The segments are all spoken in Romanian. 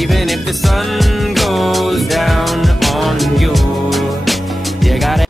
even if the sun goes down on you. You gotta.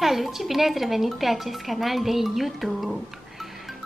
Salut și bine ați revenit pe acest canal de YouTube!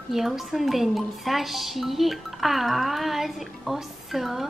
Eu sunt Denisa și azi o să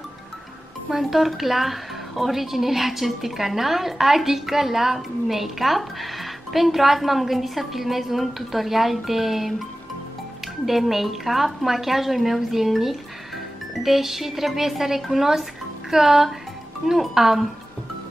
mă întorc la originele acestui canal, adică la make-up. Pentru azi m-am gândit să filmez un tutorial de, de make-up, machiajul meu zilnic, deși trebuie să recunosc că nu am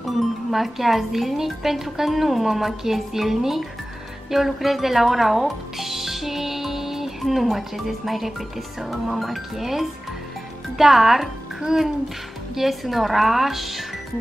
un machiaj zilnic pentru că nu mă machiez zilnic. Eu lucrez de la ora 8 și nu mă trezesc mai repede să mă machiez. Dar când ies în oraș,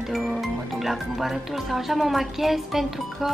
de, mă duc la cumpărături sau așa, mă machiez pentru că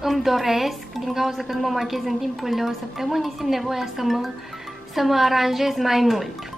îmi doresc, din cauza că nu mă machiez în timpul săptămânii, simt nevoia să mă, să mă aranjez mai mult.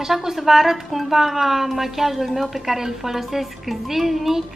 Așa că o să vă arăt cumva machiajul meu pe care îl folosesc zilnic,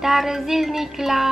dar zilnic la,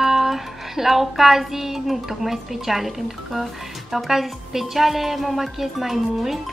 la ocazii nu tocmai speciale, pentru că la ocazii speciale mă machiez mai mult.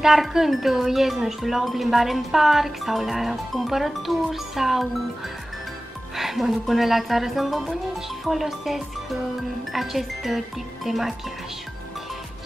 Dar când ies, nu știu, la o plimbare în parc sau la cumpărături sau mă duc până la țară să-mi vă bunici, folosesc uh, acest tip de machiaj.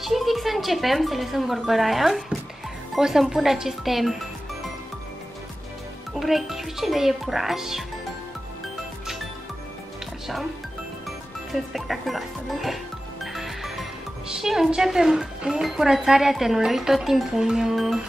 Și zic să începem, să lăsăm vorbăraia. O să-mi pun aceste urechiuce de iepuraș. Așa. Sunt spectaculoasă, nu? Și începem cu curățarea tenului. Tot timpul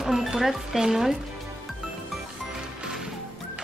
îmi curăț tenul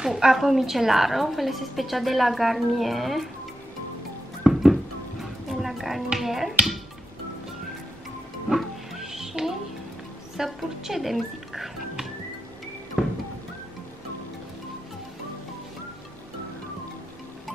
cu apă micelară. Folosesc pe cea de la Garnier. Să procedem, zic.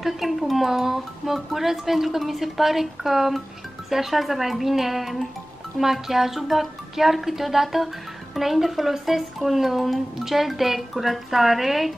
Tot timpul mă, mă curăț pentru că mi se pare că se așează mai bine machiajul, ba chiar câteodată înainte folosesc un um, gel de curățare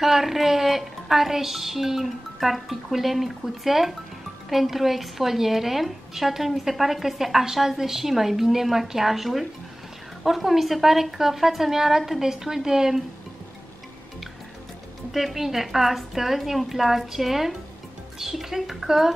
care are și particule micuțe pentru exfoliere și atunci mi se pare că se așează și mai bine machiajul. Oricum mi se pare că fața mea arată destul de, de bine astăzi, îmi place și cred că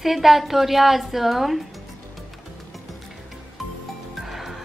se datorează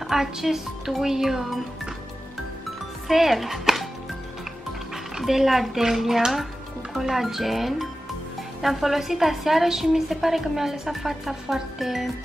acestui uh, ser de la Delia cu colagen. L-am folosit aseară și mi se pare că mi-a lăsat fața foarte,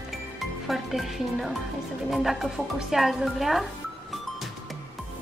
foarte fină. Hai să vedem dacă focusează, vrea?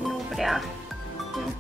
Nu vrea. Hm.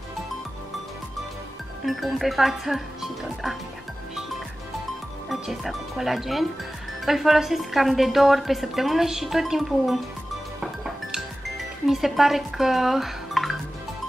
Îmi pun pe față și tot astea cu Acesta cu colagen. Îl folosesc cam de două ori pe săptămână și tot timpul mi se pare că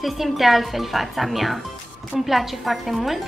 se simte altfel fața mea. Îmi place foarte mult.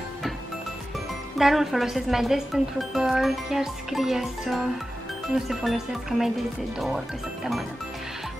Dar nu-l folosesc mai des pentru că chiar scrie să nu se folosească mai des de două ori pe săptămână.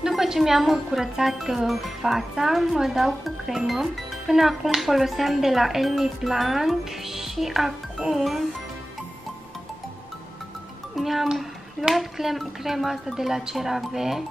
După ce mi-am curățat uh, fața, mă dau cu cremă. Până acum foloseam de la Elmi Plant și acum mi-am luat crema asta de la CeraVe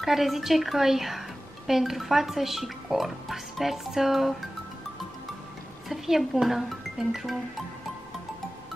care zice că e pentru față și corp. Sper să, să fie bună pentru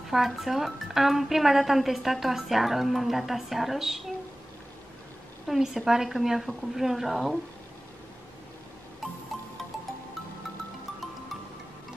față. Am, prima dată am testat-o aseară, m-am dat aseară și nu mi se pare că mi-a făcut vreun rău.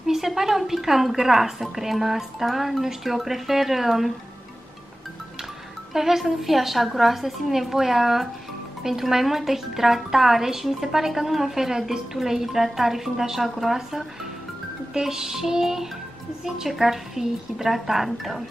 Mi se pare un pic cam grasă crema asta, nu știu, eu prefer, um, prefer să nu fie așa groasă, simt nevoia pentru mai multă hidratare și mi se pare că nu mă oferă destulă hidratare fiind așa groasă, deși zice că ar fi hidratantă.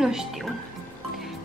Nu știu.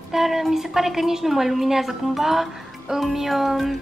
Dar uh, mi se pare că nici nu mă luminează. Cumva îmi, uh,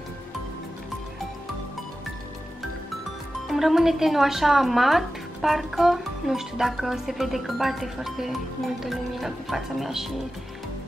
îmi rămâne tenul așa mat, parcă, nu știu dacă se vede că bate foarte multă lumină pe fața mea și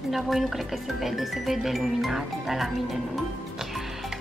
la voi nu cred că se vede, se vede luminat, dar la mine nu.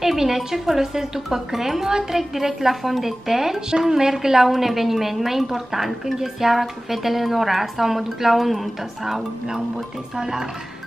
Ei bine, ce folosesc după cremă? Trec direct la fond de ten și când merg la un eveniment mai important, când e seara cu fetele în oraș sau mă duc la o nuntă sau la un botez sau la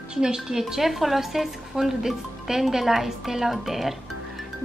cine știe ce, folosesc fondul de ten de la Estée Lauder.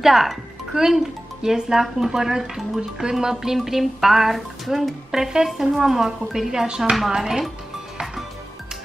Dar când ies la cumpărături, când mă plimb prin parc, când prefer să nu am o acoperire așa mare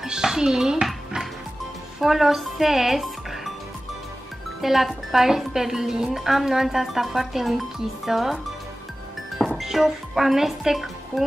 și folosesc de la Paris Berlin, am nuanța asta foarte închisă și o amestec cu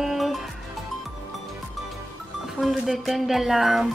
fundul de ten de la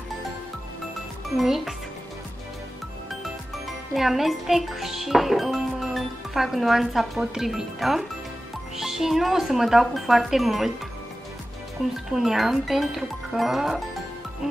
NYX. Le amestec și îmi fac nuanța potrivită și nu o să mă dau cu foarte mult, cum spuneam, pentru că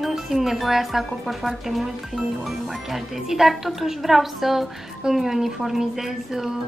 nu simt nevoia să acopăr foarte mult fiind un machiaj de zi, dar totuși vreau să îmi uniformizez uh,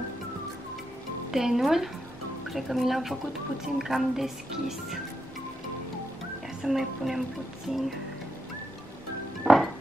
tenul. Cred că mi l-am făcut puțin cam deschis. Ia să mai punem puțin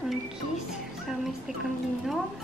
închis, să amestecăm din nou.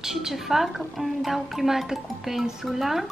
Și ce fac? Îmi dau prima dată cu pensula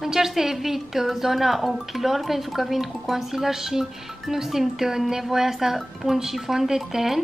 Încerc să evit uh, zona ochilor pentru că vin cu concealer și nu simt uh, nevoia să pun și fond de ten.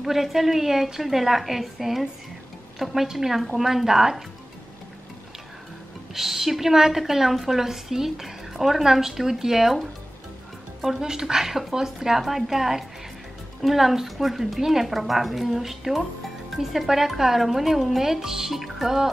Burețelul e cel de la Essence, tocmai ce mi l-am comandat. Și prima dată când l-am folosit, ori n-am știut eu, ori nu știu care a fost treaba, dar nu l-am scurs bine, probabil, nu știu. Mi se părea că rămâne umed și că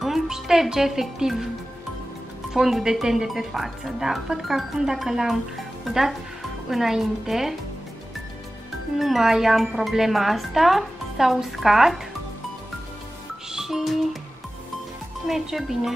îmi șterge efectiv fondul de ten de pe față, da? Văd că acum dacă l-am dat înainte, nu mai am problema asta, s-a uscat și merge bine.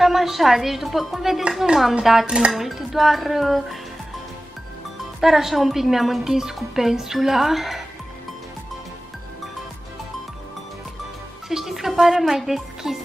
Cam așa, deci după cum vedeți nu m-am dat mult, doar, uh, doar așa un pic mi-am întins cu pensula. Să știți că pare mai deschis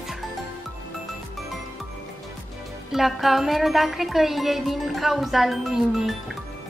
la cameră, dar cred că e din cauza luminii.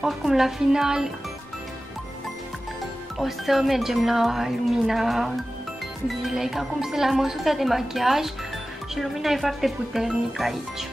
Oricum, la final o să mergem la lumina zilei, că acum sunt la măsuța de machiaj și lumina e foarte puternică aici.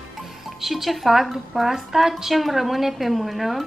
Și ce fac după asta? Ce îmi rămâne pe mână?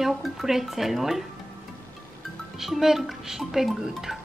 Iau cu purețelul și merg și pe gât.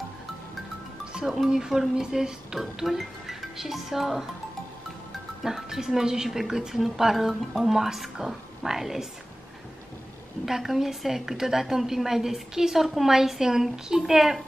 Să uniformizez totul și să... Da, trebuie să mergem și pe gât să nu pară o mască, mai ales. Dacă mi iese câteodată un pic mai deschis, oricum mai se închide,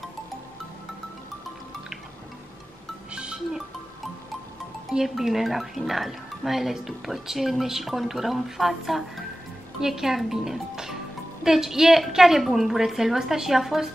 e bine la final, mai ales după ce ne și conturăm fața, e chiar bine. Deci, e, chiar e bun burețelul ăsta și a fost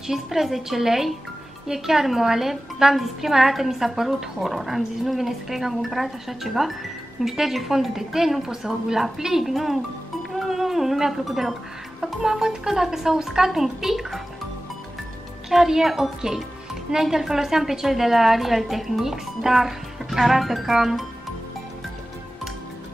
15 lei, e chiar moale. V-am zis, prima dată mi s-a părut horror, am zis, nu vine să cred că am cumpărat așa ceva, îmi șterge fondul de ten, nu pot să îl aplic, nu, nu, nu, nu, nu mi-a plăcut deloc. Acum văd că dacă s-a uscat un pic, chiar e ok. Înainte îl foloseam pe cel de la Real Techniques, dar arată cam,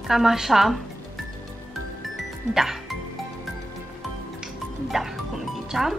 cam așa. Da. Da, cum ziceam.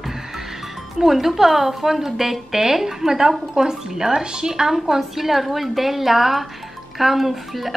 Bun, după fondul de ten, mă dau cu concealer și am concealerul de la camufla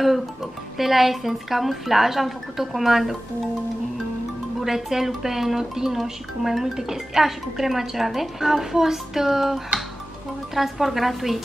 de la Essence Camouflage. Am făcut o comandă cu burețelul pe Notino și cu mai multe chestii. A, și cu crema CeraVe. A fost uh, transport gratuit.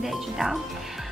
Deci, da.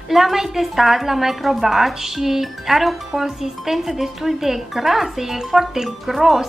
L-am mai testat, l-am mai probat și are o consistență destul de grasă, e foarte gros,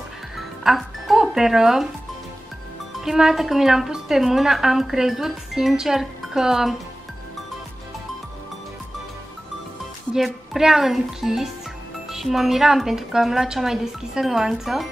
acoperă. Prima dată când mi l-am pus pe mână am crezut sincer că e prea închis și mă miram pentru că am luat cea mai deschisă nuanță,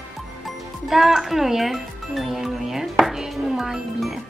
dar nu e, nu e, nu e, e numai bine.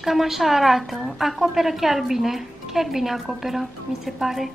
Și cam așa arată. Acoperă chiar bine. Chiar bine acoperă, mi se pare.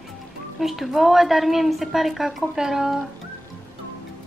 Nu știu vouă, dar mie mi se pare că acoperă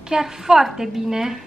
chiar foarte bine.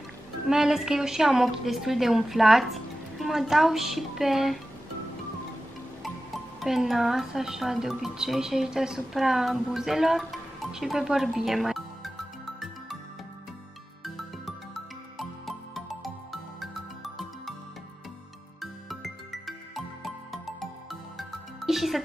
Mai ales că eu și am ochii destul de umflați. Mă dau și pe, pe nas, așa de obicei, și aici deasupra buzelor și pe bărbie mai.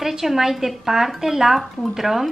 Trecem mai departe la pudră.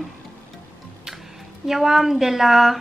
Eu am de la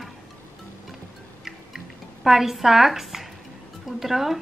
Parisax pudră.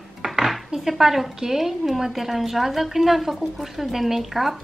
Mi se pare ok, nu mă deranjează. Când am făcut cursul de make-up,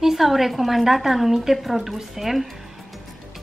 mi s-au recomandat anumite produse.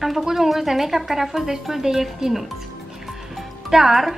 Am făcut un curs de make-up care a fost destul de ieftinuț. Dar,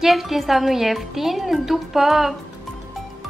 ieftin sau nu ieftin, după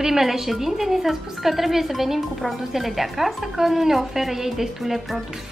primele ședințe ni s-a spus că trebuie să venim cu produsele de acasă, că nu ne oferă ei destule produse.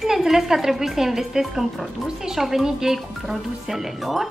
Bineînțeles că a trebuit să investesc în produse și au venit ei cu produsele lor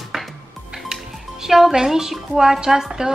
și au venit și cu această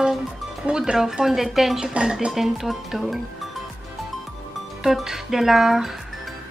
pudră, fond de ten și fond de ten tot, tot de la,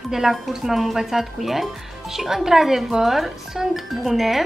de la curs m-am învățat cu el și într-adevăr sunt bune.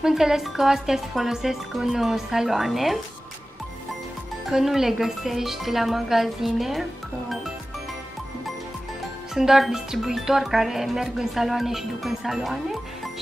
Înțeles că astea se folosesc în uh, saloane, că nu le găsești la magazine, că sunt doar distribuitori care merg în saloane și duc în saloane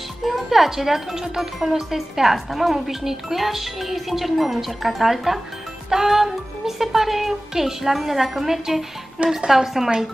și mie îmi place, de atunci o tot folosesc pe asta. M-am obișnuit cu ea și sincer nu am încercat alta, dar mi se pare ok și la mine dacă merge nu stau să mai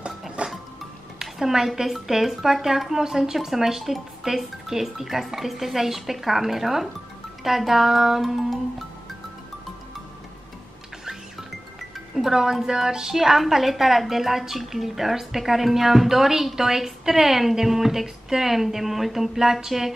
să mai testez. Poate acum o să încep să mai și testez chestii ca să testez aici pe cameră. Da, da, bronzer și am paleta de la Cheek Glitters pe care mi-am dorit-o extrem de mult, extrem de mult. Îmi place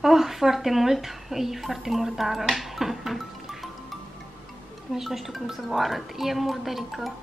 oh, foarte mult. E foarte murdară. Nici nu știu cum să vă arăt. E murdărică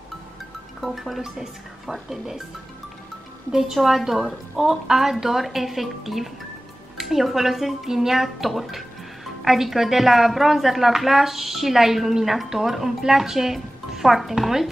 că o folosesc foarte des. Deci o ador. O ador efectiv. Eu folosesc din ea tot. Adică de la bronzer la blush și la iluminator. Îmi place foarte mult.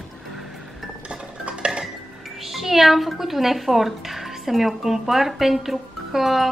Și am făcut un efort să mi-o cumpăr pentru că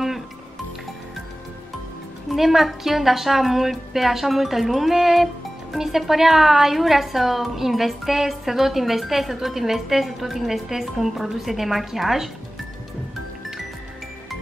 nemachiând așa mult pe așa multă lume, mi se părea aiurea să investesc, să tot investesc, să tot investesc, să tot investesc în produse de machiaj.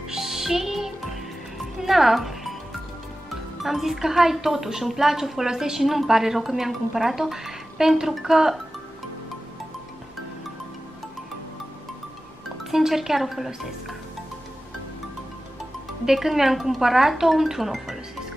Și, na, am zis că hai totuși, îmi place, o folosesc și nu-mi pare rău că mi-am cumpărat-o, pentru că sincer chiar o folosesc. De când mi-am cumpărat-o, într-un o folosesc.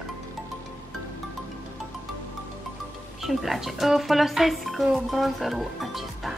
Și îmi place. Folosesc uh, bronzerul acesta,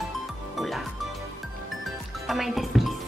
Ula. Asta mai deschis.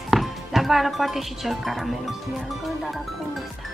La vară poate și cel caramel o să meargă, dar acum ăsta.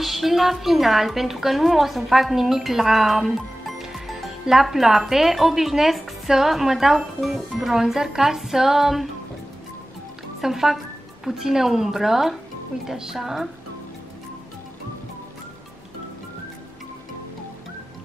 Și la final, pentru că nu o să-mi fac nimic la, la ploape, obișnuiesc să mă dau cu bronzer ca să să-mi fac puțină umbră. Uite așa.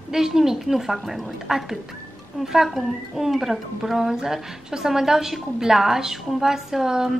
Deci nimic, nu fac mai mult, atât. Îmi fac un umbră cu bronzer și o să mă dau și cu blush, cumva să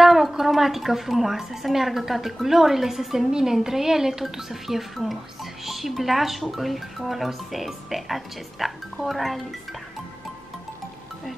Să am o cromatică frumoasă, să meargă toate culorile, să se îmbine între ele, totul să fie frumos. Și blush-ul îl folosesc pe acesta, Coralista.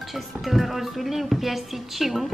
Acest rozuliu piersiciu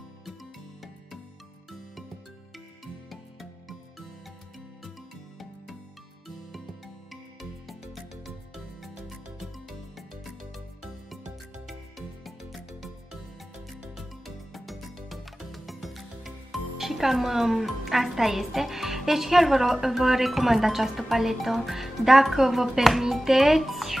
Și cam um, asta este. Deci chiar vă, vă recomand această paletă. Dacă vă permiteți,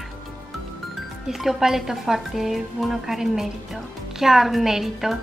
este o paletă foarte bună care merită. Chiar merită.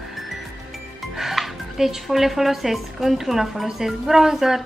Deci le folosesc, într-una folosesc bronzer,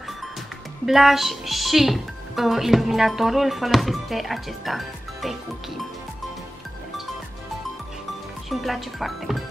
blush și uh, iluminatorul. Folosesc pe acesta, pe cookie. Acesta. Și îmi place foarte mult.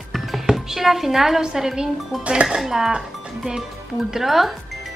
Și la final o să revin cu pensula de pudră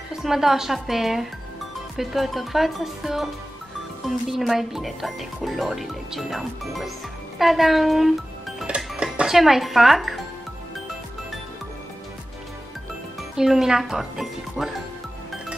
și o să mă dau așa pe, pe toată fața să îmbin mai bine toate culorile ce le-am pus. Da-da! Ce mai fac? iluminator, desigur.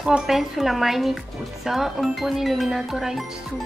Cu o pensulă mai micuță îmi pun iluminator aici sub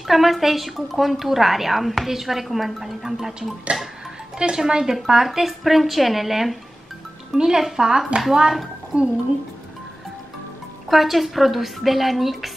Și cam asta e și cu conturarea. Deci vă recomand paleta, îmi place mult. Trecem mai departe. Sprâncenele. Mi le fac doar cu, cu acest produs de la NYX.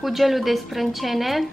Cu gelul de sprâncene.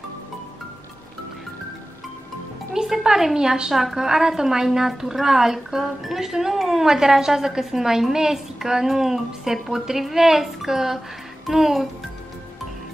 Mi se pare mie așa că arată mai natural, că, nu știu, nu mă deranjează că sunt mai mesi, că nu se potrivesc, că nu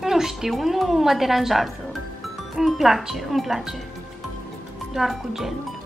nu știu, nu mă deranjează. Îmi place, îmi place. Doar cu gelul.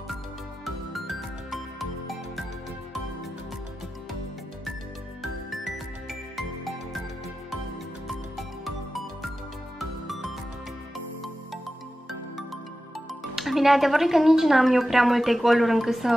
Bine, adevărul că nici n-am eu prea multe goluri încât să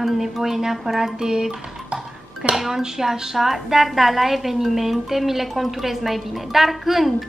am nevoie neapărat de creion și așa, dar da, la evenimente mi le conturez mai bine. Dar când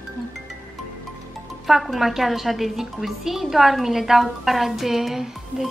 fac un machiaj așa de zi cu zi, doar mi le dau para de, de,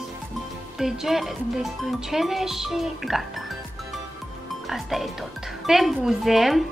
de, de, de sprâncene și gata. Asta e tot. Pe buze,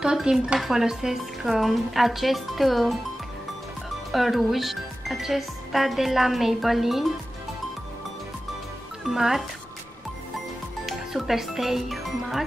tot timpul folosesc uh, acest uh, ruj, acesta de la Maybelline, mat, Superstay mat,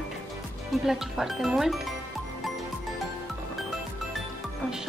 îmi place foarte mult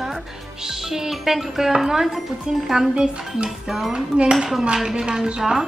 așa, și pentru că e o nuanță puțin cam deschisă, nenică m-ar deranja,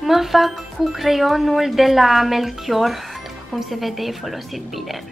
mă fac cu creionul de la Melchior, după cum se vede e folosit bine.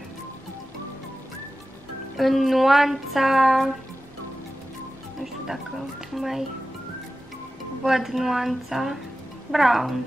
În nuanța, nu știu dacă mai văd nuanța, brown,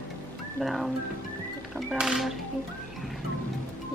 brown, cred că brown ar fi.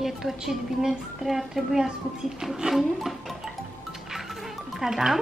E tocit bine, ar trebui ascuțit puțin. Da,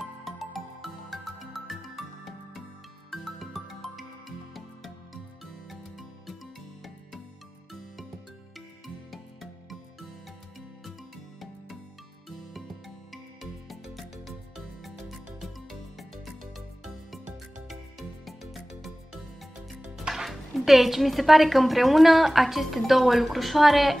Deci, mi se pare că împreună aceste două lucrușoare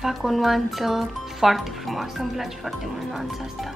fac o nuanță foarte frumoasă. Îmi place foarte mult nuanța asta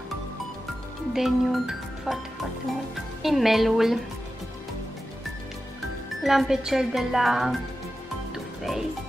de nude. Foarte, foarte mult. Imelul. L-am pe cel de la Too Faced.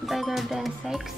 Better Than Sex.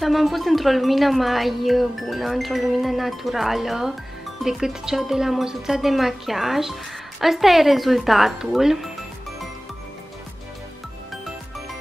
Și am pus într-o lumină mai uh, bună, într-o lumină naturală decât cea de la măsuța de machiaj. Asta e rezultatul.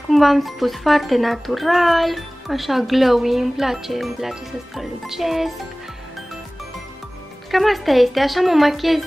Cum v-am spus, foarte natural, așa glowy, îmi place, îmi place să strălucesc. Cam asta este, așa mă machez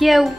eu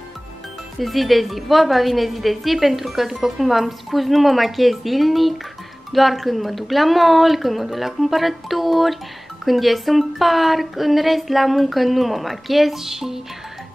zi de zi. Vorba vine zi de zi pentru că, după cum v-am spus, nu mă machez zilnic doar când mă duc la mall, când mă duc la cumpărături, când ies în parc, în rest la muncă nu mă machez și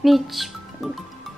nici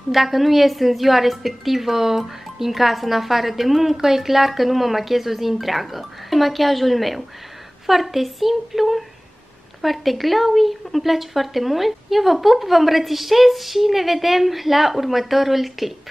dacă nu ies în ziua respectivă din casă în afară de muncă, e clar că nu mă machez o zi întreagă. Machiajul meu. Foarte simplu, foarte glowy, îmi place foarte mult. Eu vă pup, vă îmbrățișez și ne vedem la următorul clip.